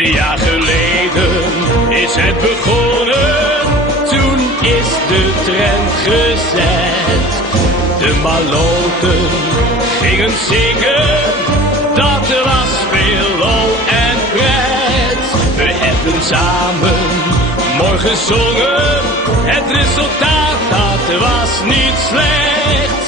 Drie jaar geleden is het begonnen, toen is de trend gezet. De maloten gingen zingen, dat was veel lol en pret. We hebben samen mooi gezongen, het resultaat dat was niet slecht.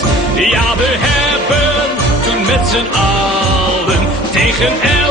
Ja, we hebben toen met z'n allen tegen elkaar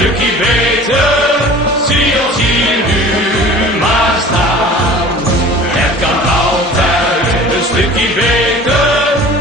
stukje beter, zie ons hier nu maar staan. Het kan altijd een stukje beter,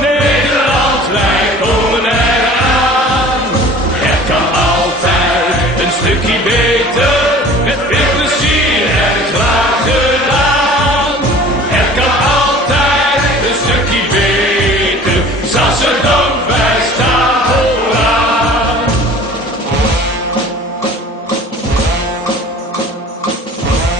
Nederland, wij komen eraan. Het kan altijd een stukje beter,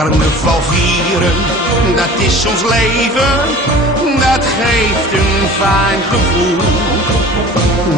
Carnaval vieren, dat is ons leven, dat geeft een fijn gevoel.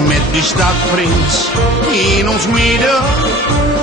Met de stadprins in ons midden,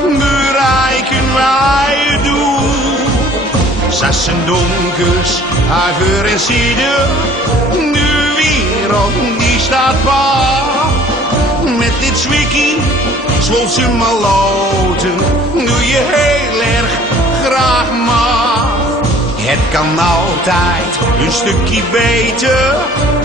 bereiken wij het doel. Sassendonkers, huiver en sidder, de wereld die staat. Met dit zwikkie, Zwolse maloten, doe je heel erg Het kan altijd een stukje beter,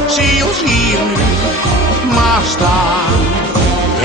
zie ons hier nu maar staan.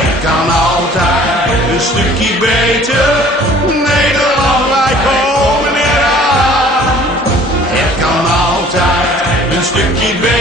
Het kan altijd een stukje beter, Nederland, wij komen eraan. Het kan altijd een stukje beter,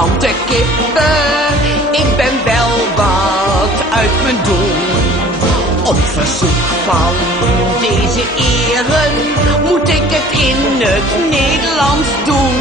tante Kippen. Ik ben wel wat uit mijn doen. Op verzoek van deze eren moet ik het in het Nederlands doen.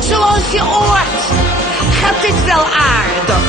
Zoals je hoort gaat dit wel aardig,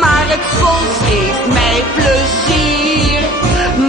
maar het soms geeft mij plezier.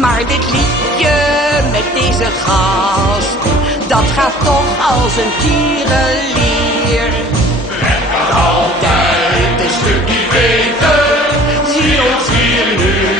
Maar dit liedje met deze gast, dat gaat toch als een tierenlier. Hallelujah.